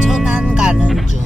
천안 가는 중.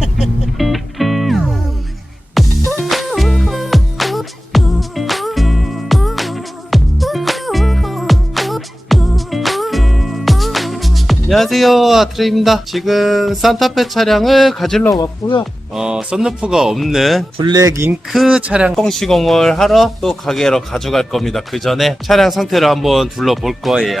안녕하세요 아트레입니다 지금 산타페 차량을 가지러 왔고요 어 썬루프가 없는 블랙 잉크 차량 뻥 시공을 하러 또 가게로 가져갈 겁니다. 그 전에 차량 상태를 한번 둘러볼 거예요.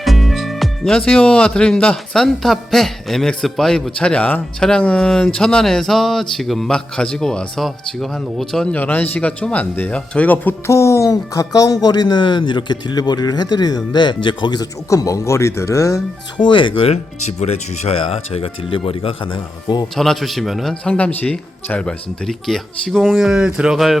안녕하세요. 아트레입니다. 산타페 MX5 차량. 차량은 천안에서 지금 막 가지고 와서 지금 한 오전 11시가 좀 안 돼요. 저희가 보통 가까운 거리는 이렇게 딜리버리를 해드리는데 이제 거기서 조금 먼 거리들은 소액을 지불해 주셔야 저희가 딜리버리가 가능하고 전화 주시면은 상담 시 잘 말씀드릴게요. 시공을 들어갈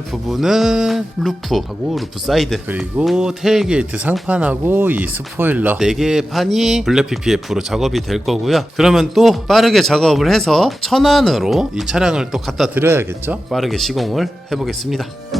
부분은 루프하고 루프 사이드 그리고 테일게이트 상판하고 이 스포일러 4개의 판이 블랙 PPF로 작업이 될 거고요. 그러면 또 빠르게 작업을 해서 천안으로 이 차량을 또 갖다 드려야겠죠? 빠르게 시공을 해보겠습니다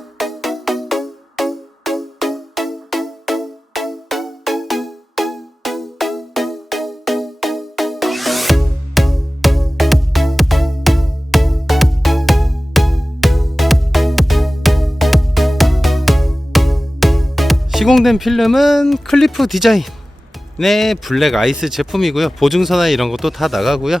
시공된 필름은 클리프 디자인의 블랙 아이스 제품이고요. 보증서나 이런 것도 다 나가고요.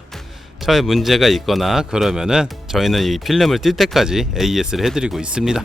차에 문제가 있거나 그러면은 저희는 이 필름을 뛸 때까지 AS를 해드리고 있습니다.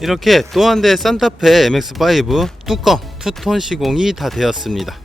이렇게 또 한대 산타페 MX5 뚜껑 투톤 시공이 다 되었습니다.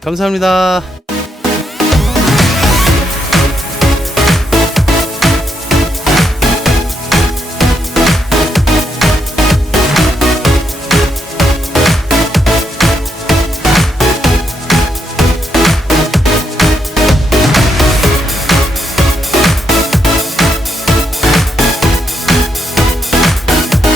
감사합니다.